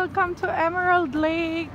Welcome to Emerald Lake.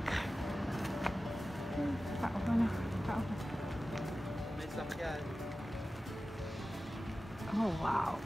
Oh, wow.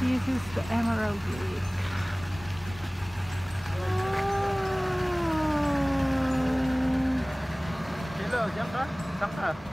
This is the Emerald Lake.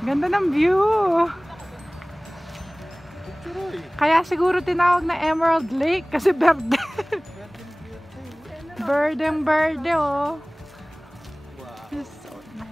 Ganda ng view. Kaya siguro tinawag na Emerald Lake kasi verde. Verde, verde oh. Wow. This is so nice.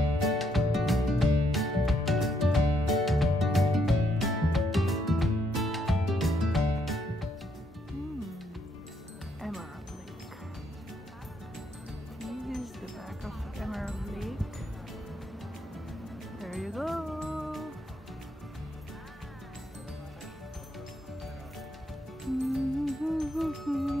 Mm-hmm.